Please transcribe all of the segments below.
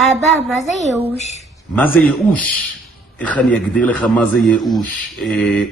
אבא, מה זה ייאוש? מה זה ייאוש? איך אני אגדיר לך מה זה ייאוש? אה,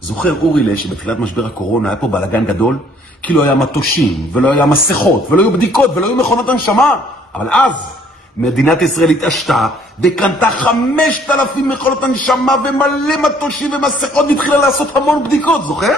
זוכר אורילה שבתחילת משבר הקורונה היה פה בלאגן גדול? כי לא היה מטושים, ולא היה מסכות, ולא היו בדיקות, ולא היו מכונות הנשמה. אבל אז מדינת ישראל התעשתה וקנתה חמשת אלפים מכונות הנשמה ומלא מטושים ומסכות והתחילה לעשות המון בדיקות, זוכר?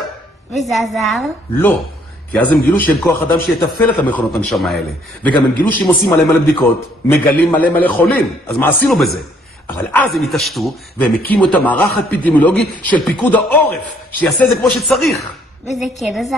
וזה עזר? לא. כי אז הם גילו שאין כוח אדם שיתפעל את המכונות הנשמה האלה. וגם הם גילו שאם עושים מלא מלא בדיקות, מגלים מלא מלא חולים. אז מה עשינו בזה? אבל אז הם התעשתו, והם הקימו את המערך האפידמיולוגי של פיקוד העורף, שיעשה את זה כמו שצריך. וזה כן עזר?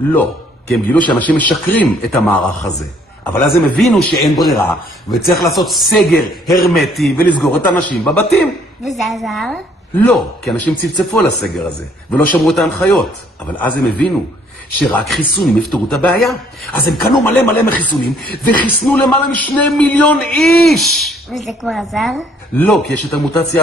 לא, כי הם גילו שאנשים משקרים את המערך הזה. אבל אז הם הבינו שאין ברירה, וצריך לעשות סגר הרמטי ולסגור את האנשים בבתים. וזה עזר? לא, כי אנשים צפצפו על הסגר הזה, ולא שמרו את ההנחיות. אבל אז הם הבינו שרק חיסונים יפתרו את הבעיה. אז הם קנו מלא מלא מחיסונים, וחיסנו למעלה משני מיליון איש! וזה כבר עזר? לא, כי יש את המוטציה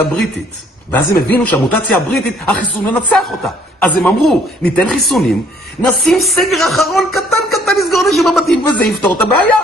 הבריטית. ואז הם הבינו שהמוטציה הבריטית, החיסון מנצח אותה. אז הם אמרו, ניתן חיסונים, נשים סגר אחרון קטן קטן לסגור אנשים בבתים, וזה יפתור את הבעיה.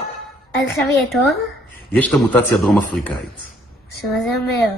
עכשיו יהיה טוב? יש את המוטציה הדרום-אפריקאית. שמה זה אומר?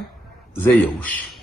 זה ייאוש.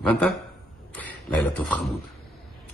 הבנת? לילה טוב חמוד.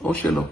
או שלא.